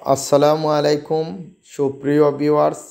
আসসালামু আলাইকুম, সুপ্রিয় ভিউয়ার্স।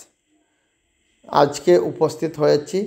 আজকে উপস্থিত হয়েছি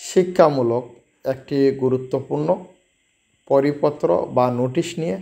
শিক্ষামূলক একটি গুরুত্বপূর্ণ পরিপত্র বা নোটিশ নিয়ে।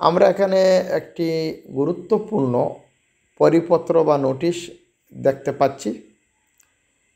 আমরা এখানে একটি গুরুত্বপূর্ণ পরিপত্র বা নোটিশ দেখতে পাচ্ছি।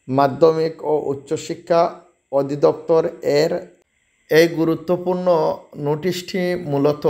মাধ্যমিক ও উচ্চশিক্ষা অধিদপ্তর এর এই গুরুত্বপূর্ণ নোটিশটি মূলত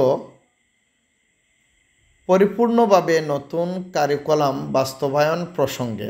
পরিপূর্ণভাবে নতুন কারিকুলাম বাস্তবায়ন প্রসঙ্গে।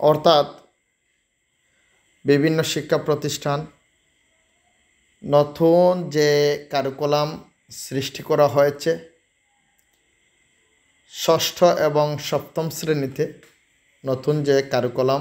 অর্থাৎ বিভিন্ন শিক্ষা প্রতিষ্ঠান নতুন যে কারিকুলাম সৃষ্টি করা হয়েছে ষষ্ঠ এবং সপ্তম শ্রেণীতে নতুন যে কারিকুলাম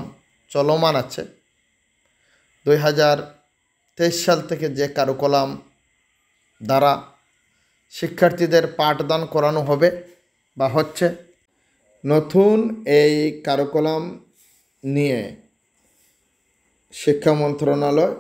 চলমান আছে, দুই হাজার তেইশ সাল থেকে যে কারিকুলাম দ্বারা শিক্ষার্থীদের পাঠদান করানো হবে বা হচ্ছে নতুন এই কারিকুলাম নিয়ে শিক্ষা মন্ত্রণালয়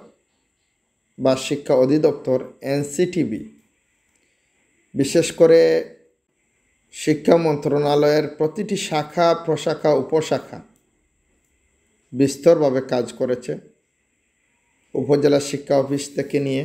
বা শিক্ষা অধিদপ্তর এনসিটিভি বিশেষ করে শিক্ষা মন্ত্রণালয়ের প্রতিটি শাখা, প্রশাখা, উপশাখা বিস্তরভাবে কাজ করেছে। উপজেলা শিক্ষা অফিস থেকে নিয়ে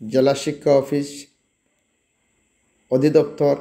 জেলা শিক্ষা অফিস, অধিদপ্তর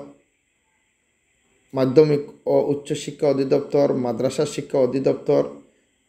মাধ্যমিক ও উচ্চশিক্ষা অধিদপ্তর, মাদ্রাসা শিক্ষা অধিদপ্তর,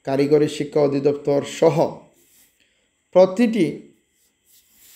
কারিগরি শিক্ষা অধিদপ্তর সহ প্রতিটি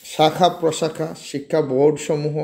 শাখা প্রশাখা শিক্ষা বোর্ডসমূহ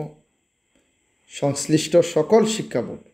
সংশ্লিষ্ট সকল শিক্ষা বোর্ড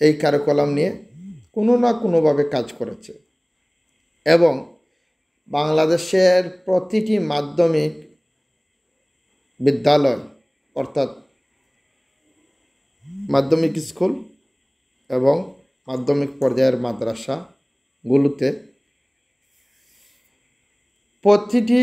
এই কার্যকলাম নিয়ে কোনো না কোনোভাবে কাজ করেছে এবং বাংলাদেশের প্রতিটি মাধ্যমিক বিদ্যালয় অর্থাৎ মাধ্যমিক স্কুল এবং মাধ্যমিক পর্যায়ের মাদ্রাসাগুলোতে প্রতিটি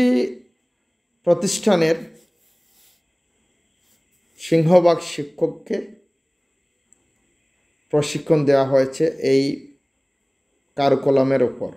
প্রতিষ্ঠানের সিংহভাগ শিক্ষককে প্রশিক্ষণ দেওয়া হয়েছে এই কারুকলামের ওপর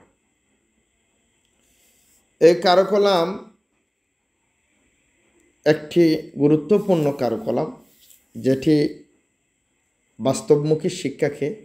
এই কারুকলাম একটি গুরুত্বপূর্ণ কারুকলাম, যেটি বাস্তবমুখী শিক্ষাকে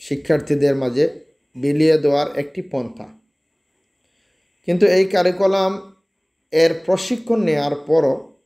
শিক্ষার্থীদের মাঝে বিলিয়ে দেওয়ার একটি পন্থা। কিন্তু এই কারিকুলাম এর প্রশিক্ষণ নেওয়ার পরও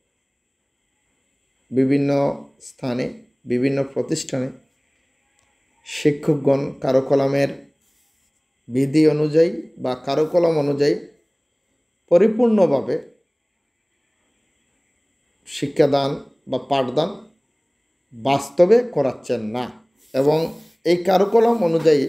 বিভিন্ন স্থানে, বিভিন্ন প্রতিষ্ঠানে শিক্ষকগণ কারুকলামের বিধি অনুযায়ী বা কারুকলাম অনুযায়ী পরিপূর্ণভাবে শিক্ষাদান বা পাঠদান বাস্তবে করাচ্ছেন না। এবং এই কারুকলম অনুযায়ী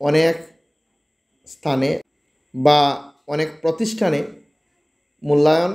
অনেক স্থানে বা অনেক প্রতিষ্ঠানে মূল্যায়ন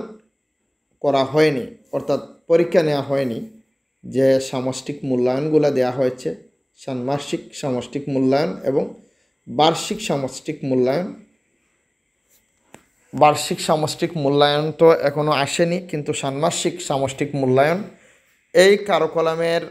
করা হয়নি, অর্থাৎ পরীক্ষা নেওয়া হয়নি যে সামষ্টিক মূল্যায়নগুলো দেওয়া হয়েছে। ষান্মাসিক সামষ্টিক মূল্যায়ন এবং বার্ষিক সামষ্টিক মূল্যায়ন। বার্ষিক সামষ্টিক মূল্যায়ন তো এখনও আসেনি, কিন্তু ষান্মাসিক সামষ্টিক মূল্যায়ন এই কারুকলামের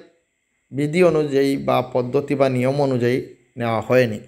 বিধি অনুযায়ী বা পদ্ধতি বা নিয়ম অনুযায়ী নেওয়া হয়নি।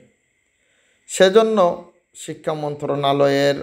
সেজন্য শিক্ষা মন্ত্রণালয়ের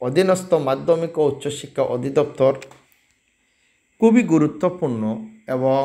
অধীনস্থ মাধ্যমিক ও উচ্চশিক্ষা অধিদপ্তর খুবই গুরুত্বপূর্ণ এবং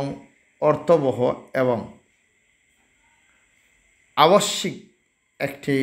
অর্থবহ এবং আবশ্যিক একটি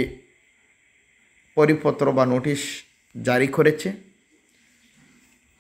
পরিপত্র বা নোটিশ জারি করেছে।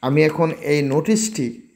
আমি এখন এই নোটিশটি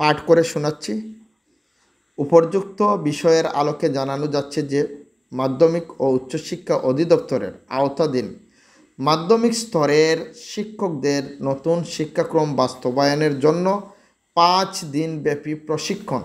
পাঠ করে শোনাচ্ছি। উপর্যুক্ত বিষয়ের আলোকে জানানো যাচ্ছে যে মাধ্যমিক ও উচ্চশিক্ষা অধিদপ্তরের আওতাধীন মাধ্যমিক স্তরের শিক্ষকদের নতুন শিক্ষাক্রম বাস্তবায়নের জন্য পাঁচ দিনব্যাপী প্রশিক্ষণ,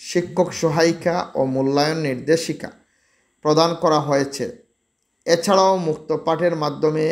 শিক্ষক সহায়িকা ও মূল্যায়ন নির্দেশিকা প্রদান করা হয়েছে। এছাড়াও মুক্ত পাঠের মাধ্যমে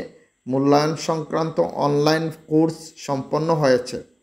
মূল্যায়ন সংক্রান্ত অনলাইন কোর্স সম্পন্ন হয়েছে।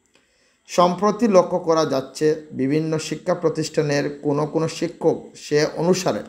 সম্প্রতি লক্ষ্য করা যাচ্ছে, বিভিন্ন শিক্ষা প্রতিষ্ঠানের কোনো কোনো শিক্ষক সে অনুসারে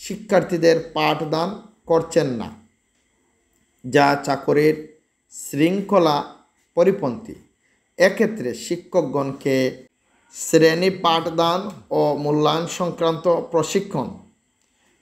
শিক্ষার্থীদের পাঠদান করছেন না, যা চাকরির শৃঙ্খলা পরিপন্থী। এক্ষেত্রে শিক্ষকগণকে শ্রেণি পাঠদান ও মূল্যায়ন সংক্রান্ত প্রশিক্ষণ,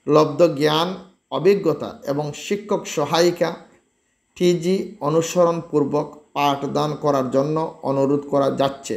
লব্ধ জ্ঞান, অভিজ্ঞতা এবং শিক্ষক সহায়িকা, টিজি অনুসরণপূর্বক পাঠদান করার জন্য অনুরোধ করা যাচ্ছে।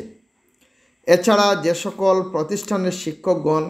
এছাড়া যে সকল প্রতিষ্ঠানের শিক্ষকগণ,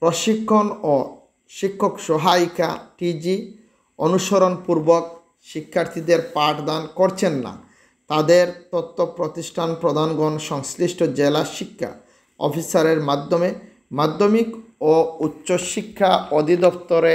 প্রশিক্ষণ ও শিক্ষক সহায়িকা, টিজি অনুসরণপূর্বক শিক্ষার্থীদের পাঠদান করছেন না। তাদের তথ্য প্রতিষ্ঠান প্রধানগণ, সংশ্লিষ্ট জেলা শিক্ষা অফিসারের মাধ্যমে মাধ্যমিক ও উচ্চশিক্ষা অধিদপ্তরে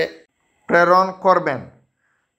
প্রেরণ করবেন।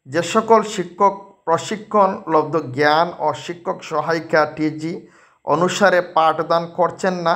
যে সকল শিক্ষক প্রশিক্ষণ লব্ধ জ্ঞান ও শিক্ষক সহায়িকা টিজি অনুসারে পাঠদান করছেন না।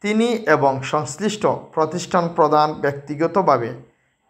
তিনি এবং সংশ্লিষ্ট প্রতিষ্ঠান প্রদান ব্যক্তিগতভাবে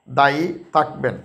দায়ী থাকবেন।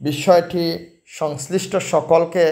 বিষয়টি সংশ্লিষ্ট সকলকে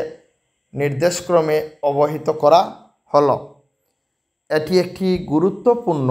নির্দেশক্রমে অবহিত করা হল। এটি একটি গুরুত্বপূর্ণ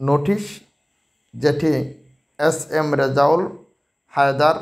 নোটিশ যেটি এস এম রেজাউল হায়দার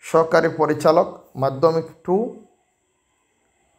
সহকারী পরিচালক মাধ্যমিক টু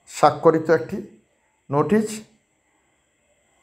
স্বাক্ষরিত একটি নোটিশ।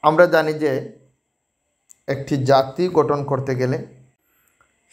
আমরা জানি যে একটি জাতি গঠন করতে গেলে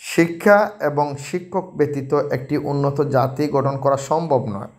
শিক্ষা এবং শিক্ষক ব্যতীত একটি উন্নত জাতি গঠন করা সম্ভব নয়।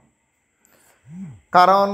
কারণ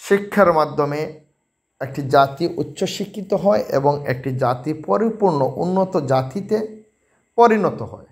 শিক্ষার মাধ্যমে একটি জাতি উচ্চশিক্ষিত হয় এবং একটি জাতি পরিপূর্ণ উন্নত জাতিতে পরিণত হয়।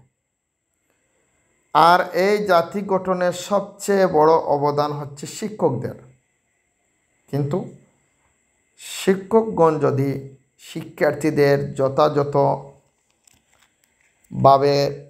আর এই জাতি গঠনের সবচেয়ে বড় অবদান হচ্ছে শিক্ষকদের। কিন্তু শিক্ষকগণ যদি শিক্ষার্থীদের যথাযথভাবে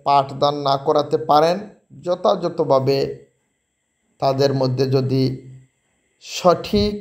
পাঠদান না করাতে পারেন, যথাযথভাবে তাদের মধ্যে যদি সঠিক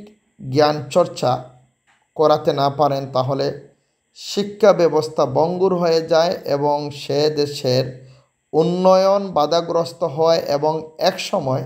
জ্ঞান চর্চা করাতে না পারেন, তাহলে শিক্ষা ব্যবস্থা বঙ্গুর হয়ে যায় এবং সে দেশের উন্নয়ন বাধাগ্রস্ত হয় এবং এক সময়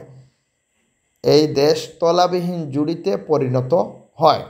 এই দেশ তলাবিহীন জুড়িতে পরিণত হয়।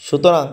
সুতরাং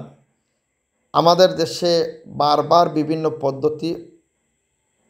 আমাদের দেশে বারবার বিভিন্ন পদ্ধতি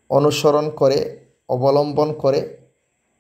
অনুসরণ করে, অবলম্বন করে,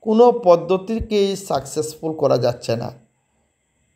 কোনো পদ্ধতিকেই সাকসেসফুল করা যাচ্ছে না।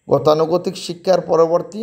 গতানুগতিক শিক্ষার পরবর্তী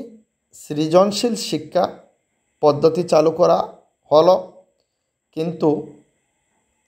সৃজনশীল শিক্ষা পদ্ধতি চালু করা হলো, কিন্তু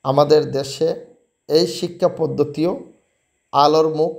আমাদের দেশে এই শিক্ষা পদ্ধতিও আলোর মুখ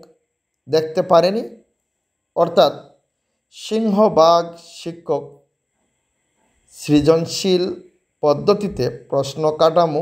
দেখতে পারেনি। অর্থাৎ সিংহবাগ শিক্ষক সৃজনশীল পদ্ধতিতে প্রশ্ন কাঠামো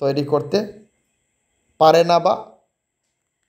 তৈরি করতে পারে না বা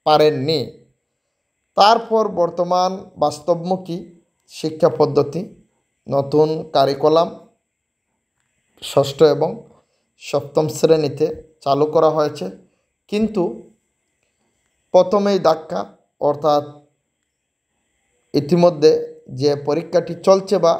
পারেননি। তারপর বর্তমান বাস্তবমুখী শিক্ষা পদ্ধতি, নতুন কারিকুলাম, ষষ্ঠ এবং সপ্তম শ্রেণীতে চালু করা হয়েছে। কিন্তু প্রথমেই ধাক্কা, অর্থাৎ ইতিমধ্যে যে পরীক্ষাটি চলছে বা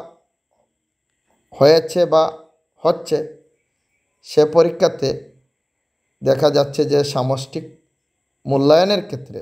হয়েছে বা হচ্ছে, সে পরীক্ষাতে দেখা যাচ্ছে যে সামষ্টিক মূল্যায়নের ক্ষেত্রে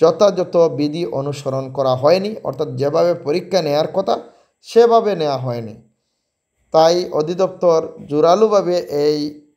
যথাযথ বিধি অনুসরণ করা হয়নি, অর্থাৎ যেভাবে পরীক্ষা নেওয়ার কথা সেভাবে নেওয়া হয়নি। তাই অধিদপ্তর জোরালোভাবে এই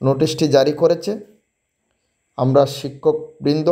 নোটিশটি জারি করেছে। আমরা শিক্ষকবৃন্দ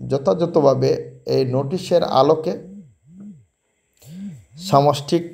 যথাযথভাবে এই নোটিশের আলোকে সামষ্টিক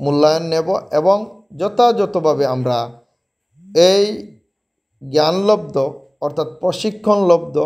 মূল্যায়ন নেব এবং যথাযথভাবে আমরা এই জ্ঞানলব্ধ অর্থাৎ প্রশিক্ষণলব্ধ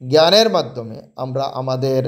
জ্ঞানের মাধ্যমে আমরা আমাদের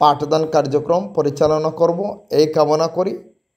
পাঠদান কার্যক্রম পরিচালনা করব। এই কামনা করি।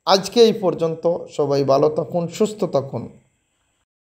আজকে এই পর্যন্ত সবাই ভালো থাকুন, সুস্থ থাকুন।